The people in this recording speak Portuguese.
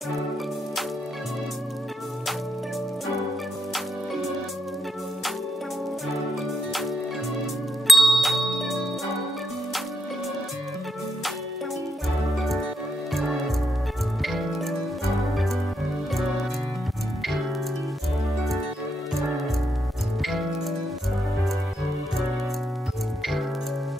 Música